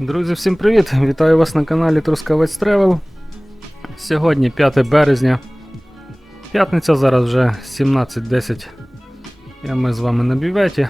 Друзі, всім привіт! Вітаю вас на каналі Трускавець Тревел. Сьогодні 5 березня. П'ятниця, зараз вже 17.10. І ми з вами на бюветі.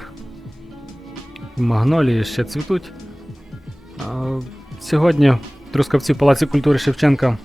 Магнолії ще цвітуть. Сьогодні в Трускавці Палаці культури Шевченка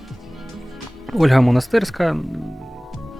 Ольга Монастирська.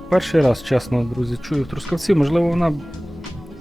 Перший раз, чесно, друзі, чую в Трускавці. Можливо, вона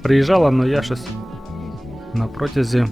приїжджала, але я щось на протязі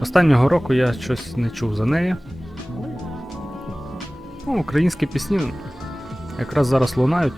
Останнього року я щось не чув за неї. Ну, українські пісні якраз зараз лунають.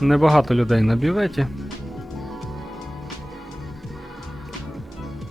Небагато людей на бюветі.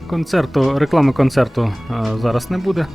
Концерту, реклами концерту е, зараз не буде.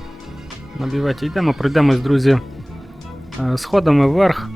На бюветі йдемо, пройдемось, друзі, е, сходами вверх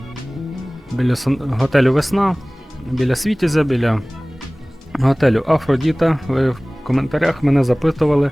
біля готелю Весна, біля Світязя, біля готелю Афродіта. Ви в коментарях мене запитували,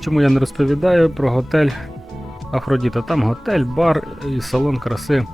чому я не розповідаю про готель Афродіта. Там готель, бар і салон краси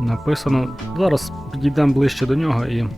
написано. Зараз підійдемо ближче до нього і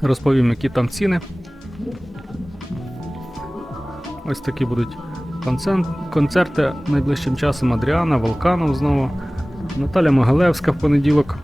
розповім, які там ціни. Ось такі будуть концерти найближчим часом Адріана, Волканов знову, Наталя Могилевська в понеділок.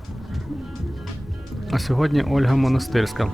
А сьогодні Ольга Монастирська.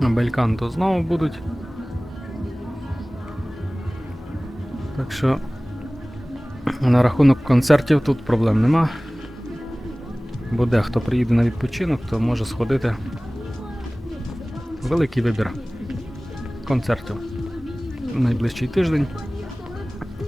Бельканто знову будуть. Так що на рахунок концертів тут проблем нема. Бо дехто приїде на відпочинок, то може сходити. Великий вибір концертів в найближчий тиждень.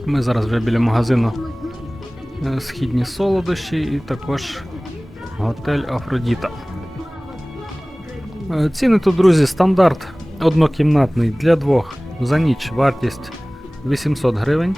Ми зараз вже біля магазину е, Східні солодощі і також готель Афродіта. Е, Ціни тут, друзі, стандарт однокімнатний для двох за ніч вартість 800 гривень.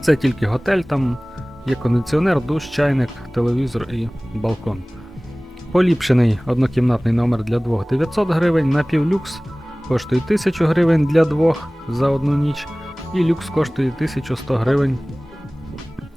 Це тільки готель, там є кондиціонер, душ, чайник, телевізор і балкон. Поліпшений однокімнатний номер для двох 900 гривень, напівлюкс коштує 1000 гривень для двох за одну ніч, і люкс коштує 1100 гривень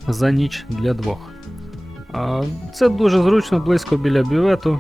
за ніч для двох. Це дуже зручно, близько біля бювету.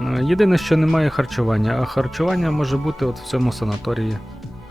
Е, Єдине, що немає харчування, а харчування може бути от в цьому санаторії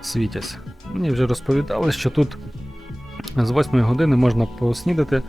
Світязь. Мені вже розповідали, що тут з 8 години можна поснідати.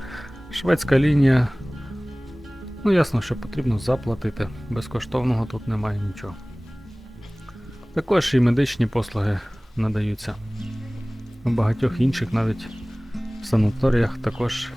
Шведська лінія. Ну, ясно, що потрібно заплатити. Безкоштовного тут немає нічого. Також і медичні послуги надаються. У багатьох інших навіть в санаторіях також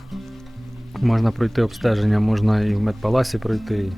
можна пройти обстеження, можна і в медпаласі пройти.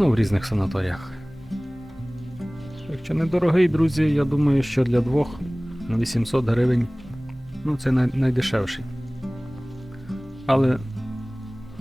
Ну, в різних санаторіях. Якщо недорогий, друзі, я думаю, що для двох на 800 гривень ну, це най- найдешевший. Але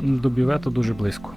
до бювету дуже близько.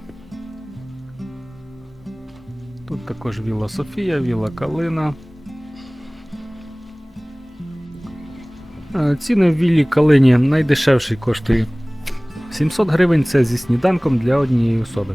Тут також Вілла Софія, Вілла Калина. Е, Ціни в Віллі Калині найдешевший коштує 700 гривень це зі сніданком для однієї особи.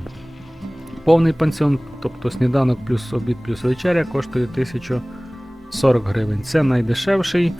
Повний пансіон, тобто сніданок плюс обід плюс вечеря, коштує 1040 гривень. Це найдешевший.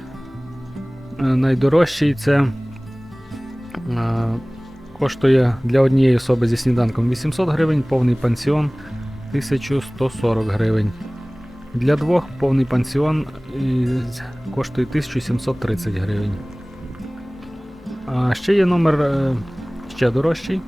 Е, Найдорожчий це е, коштує для однієї особи зі сніданком 800 гривень, повний пансіон 1140 гривень. Для двох повний пансіон е, коштує 1730 гривень. А ще є номер ще дорожчий.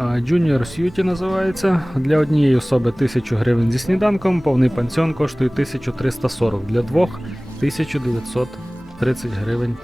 Junior Suite називається. Для однієї особи 1000 гривень зі сніданком, повний пансіон коштує 1340. Для двох 1930 гривень.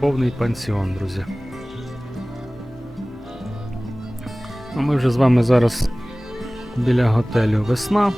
Повний пансіон, друзі. А ми вже з вами зараз біля готелю Весна.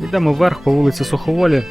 Йдемо вверх по вулиці Суховолі.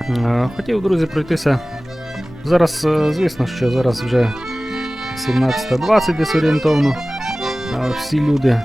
Е, Хотів, друзі, пройтися. Зараз, е, звісно, що зараз вже 17.20 десь орієнтовно. Всі люди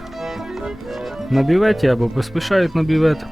на бюветі або поспішають на бювет.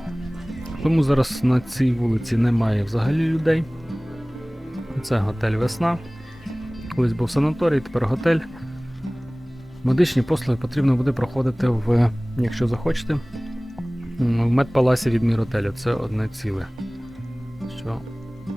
Тому зараз на цій вулиці немає взагалі людей. Це готель Весна. Колись був санаторій, тепер готель. Медичні послуги потрібно буде проходити в, якщо захочете, в медпаласі від Міротелю. Це одне ціле. Що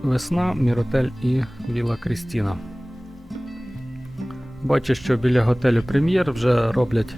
Весна, Міротель і Віла Крістіна. Бачу, що біля готелю Прем'єр вже роблять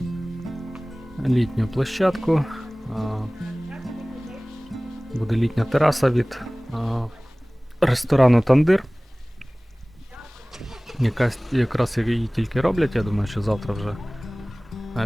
літню площадку. Буде літня тераса від ресторану Тандир. Якась, якраз її тільки роблять, я думаю, що завтра вже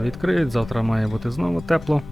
відкриють, завтра має бути знову тепло.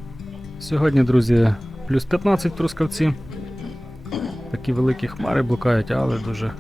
Сьогодні, друзі, плюс 15 трускавці. Такі великі хмари блукають, але дуже,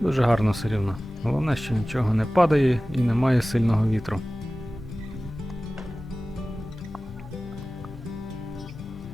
дуже гарно все рівно. Головне, що нічого не падає і немає сильного вітру.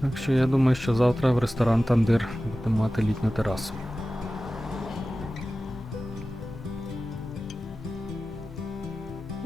Так що я думаю, що завтра в ресторан Тандир буде мати літню терасу.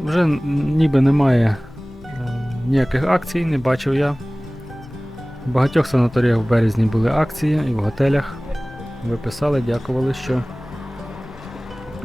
Вже ніби немає е, ніяких акцій, не бачив я. В багатьох санаторіях в березні були акції і в готелях. Ви писали, дякували, що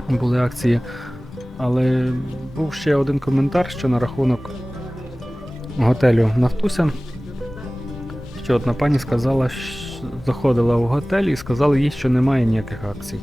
були акції. Але був ще один коментар, що на рахунок готелю Нафтуся. Що одна пані сказала, що заходила в готель і сказали їй, що немає ніяких акцій.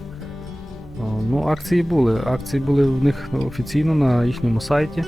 Ну, акції були. Акції були в них офіційно на їхньому сайті.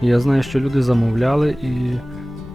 Я знаю, що люди замовляли і.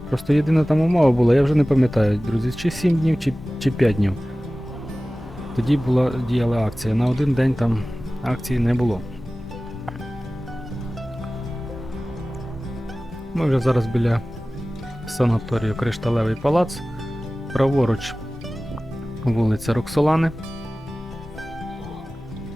Просто єдина там умова була, я вже не пам'ятаю, друзі, чи 7 днів, чи, чи 5 днів. Тоді була діяла акція. На один день там акції не було. Ми вже зараз біля санаторію Кришталевий палац. Праворуч вулиця Роксолани.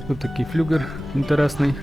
Тут такий флюгер інтересний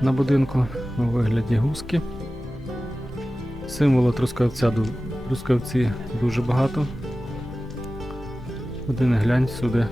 на будинку у вигляді гуски. Символу трускавця трускавці дуже багато. Куди не глянь сюди.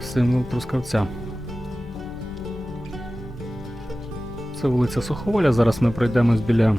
Символ трускавця. Це вулиця Суховоля. Зараз ми пройдемось біля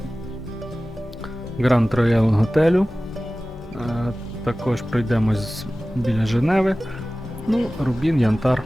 Grand Royal готелю. Е, Також пройдемось біля Женеви. Ну, Рубін, Янтар.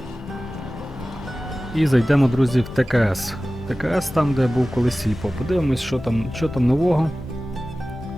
І зайдемо, друзі, в ТКС. ТКС там, де був колись Сільпо. Подивимось, що там, що там нового.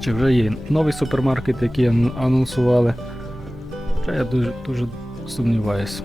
Чи вже є новий супермаркет, який анонсували. Хоча я дуже, дуже сумніваюсь.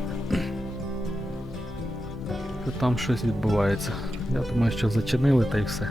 Що там щось відбувається. Я думаю, що зачинили та й все.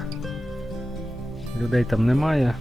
Людей там немає,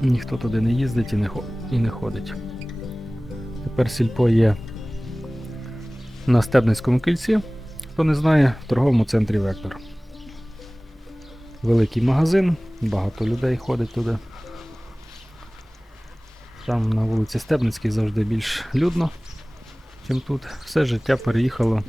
ніхто туди не їздить і не, і не ходить. Тепер сільпо є на Стебницькому кільці. Хто не знає, в торговому центрі Вектор. Великий магазин, багато людей ходить туди. Там на вулиці Стебницькій завжди більш людно, ніж тут. Все життя переїхало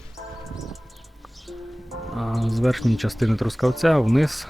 з верхньої частини Трускавця вниз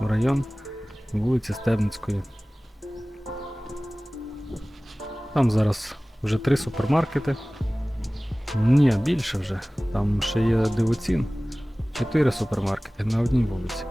в район вулиці Стебницької. Там зараз вже три супермаркети. Ні, більше вже. Там ще є дивоцін. Чотири супермаркети на одній вулиці.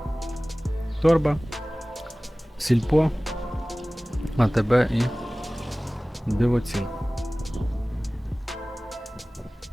Торба, Сільпо, АТБ і Дивоцін.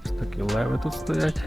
Ось такі леви тут стоять.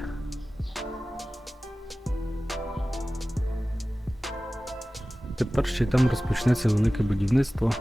Тепер ще там розпочнеться велике будівництво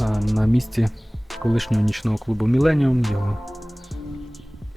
а, на місці колишнього нічного клубу Міленіум. Його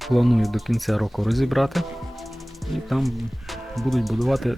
планую до кінця року розібрати. І там будуть будувати,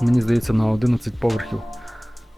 мені здається, на 11 поверхів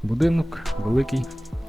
будинок, великий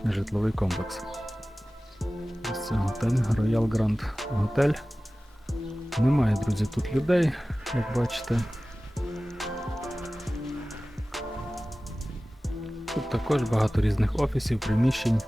житловий комплекс. Ось це готель, Royal Grand Hotel. Немає, друзі, тут людей, як бачите. Тут також багато різних офісів, приміщень.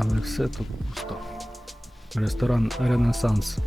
Але все тут пусто. Ресторан Ренесанс.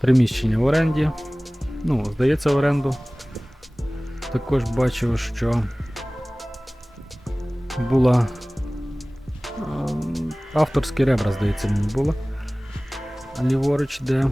Приміщення в оренді. Ну, здається, в оренду. Також бачив, що була ем, авторські ребра, здається, мені було. Ліворуч, де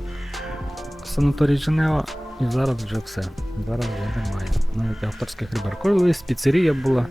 санаторій Женева, і зараз вже все. Зараз вже немає. Навіть авторських ребер. Колись піцерія була.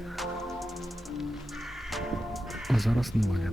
А зараз немає.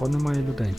Бо немає людей.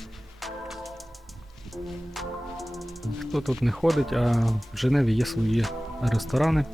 Ніхто тут не ходить, а в Женеві є свої ресторани.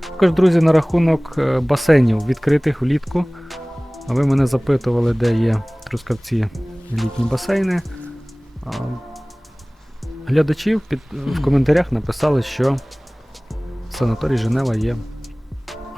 Також, друзі, на рахунок е, басейнів відкритих влітку. Ви мене запитували, де є Трускавці літні басейни. А, Глядачі в, під, в коментарях написали, що санаторій Женева є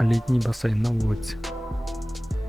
літній басейн на вулиці.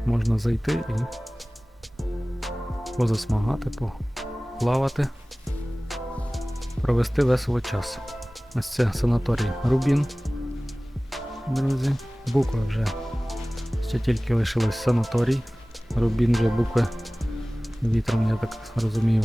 Можна зайти і позасмагати, поплавати, провести весело час. Ось це санаторій Рубін. Друзі, буква вже ще тільки лишилась санаторій. Рубін вже букви вітром, я так розумію,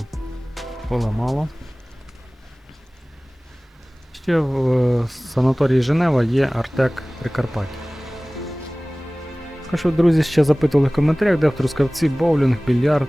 поламало. Ще в е, санаторії Женева є Артек Прикарпаття. Ви, друзі, ще запитували в коментарях, де в Трускавці боулінг, більярд.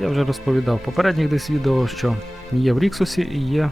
Я вже розповідав в попередніх десь відео, що є в Ріксусі і є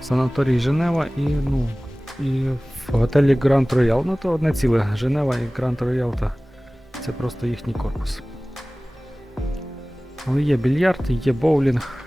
в санаторії Женева і, ну, і в готелі Grand Royal. Ну то одне ціле Женева і Royal, та це просто їхній корпус. Але є більярд, є боулінг.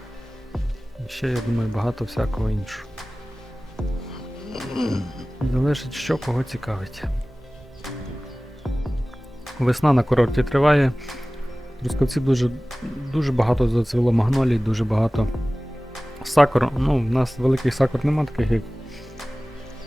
І ще, я думаю, багато всякого іншого. Залежить, що кого цікавить. Весна на курорті триває. Трускавці дуже, дуже багато зацвіло магнолій, дуже багато сакур. Ну, в нас великих сакур немає таких, як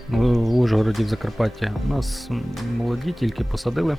в Ужгороді в Закарпатті. У нас молоді, тільки посадили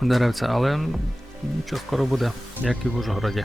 деревця, але нічого скоро буде, як і в Ужгороді.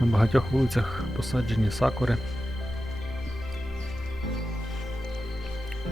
На багатьох вулицях посаджені сакури.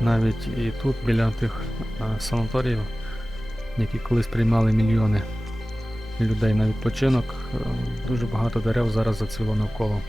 Навіть і тут, біля тих санаторіїв, які колись приймали мільйони людей на відпочинок, е, дуже багато дерев зараз зацвіло навколо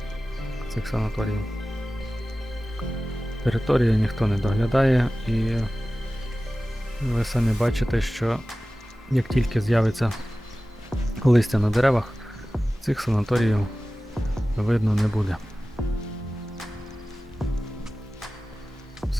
цих санаторіїв. Територія ніхто не доглядає, і ви самі бачите, що як тільки з'явиться листя на деревах, цих санаторіїв видно не буде.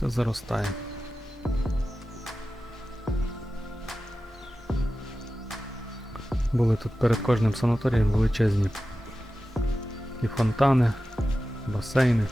Все заростає. Були тут перед кожним санаторієм величезні і фонтани, басейни.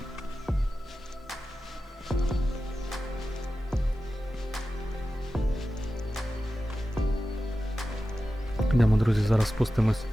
Йдемо, друзі, зараз спустимось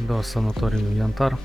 до санаторію Янтар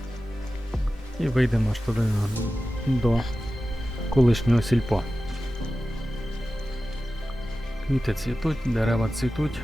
і вийдемо аж туди до колишнього сільпо. Квіти цвітуть, дерева цвітуть.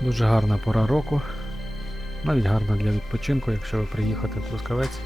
Дуже гарна пора року. Навіть гарна для відпочинку, якщо ви приїхати в Трускавець.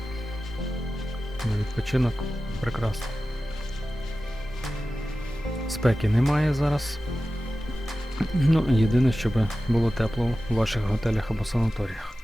На відпочинок прекрасно. Спеки немає зараз. Ну, єдине, щоб було тепло у ваших готелях або санаторіях.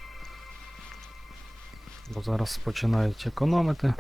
Бо зараз починають економити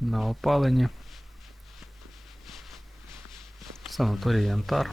на опаленні. Санаторій Янтар.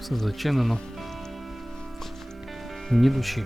Все зачинено. Ні душі.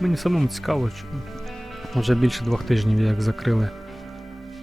Мені самому цікаво, вже більше двох тижнів як закрили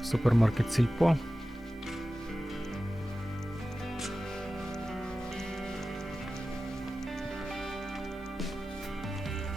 супермаркет Сільпо.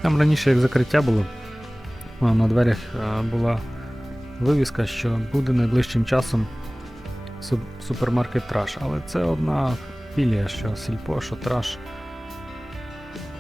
Там раніше як закриття було, на дверях була вивіска, що буде найближчим часом супермаркет Траш. Але це одна філія, що Сільпо, що Траш.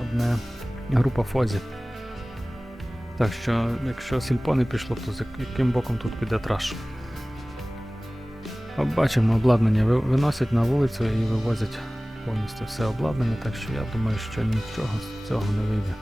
Одне група Фозі. Так що, якщо Сільпо не пішло, то з яким боком тут піде траш? Бачимо, обладнання виносять на вулицю і вивозять повністю все обладнання, так що я думаю, що нічого з цього не вийде.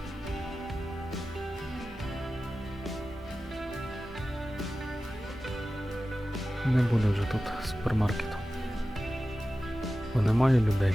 Не буде вже тут супермаркету. Бо немає людей.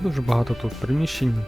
Дуже багато тут приміщень.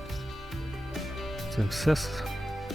Це все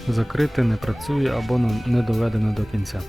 закрите, не працює або не- не доведено до кінця.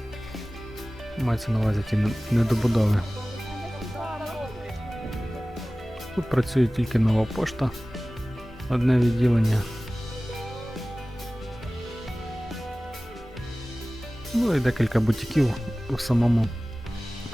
Мається на увазі ті недобудови. Тут працює тільки нова пошта, одне відділення. Ну і декілька бутіків у самому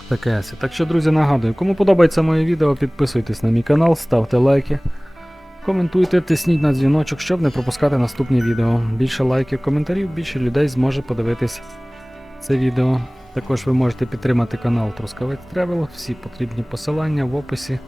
ТКС. Так що, друзі, нагадую, кому подобається моє відео, підписуйтесь на мій канал, ставте лайки. Коментуйте, тисніть на дзвіночок, щоб не пропускати наступні відео. Більше лайків, коментарів, більше людей зможе подивитись це відео. Також ви можете підтримати канал Трускавець Тревел, всі потрібні посилання в описі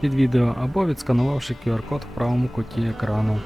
під відео або відсканувавши QR-код в правому куті екрану.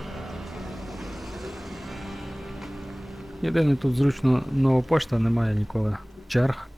Єдине тут зручно нова пошта, немає ніколи черг.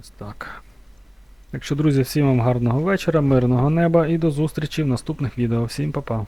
Ось так. Так що, друзі, всім вам гарного вечора, мирного неба і до зустрічі в наступних відео. Всім па-па.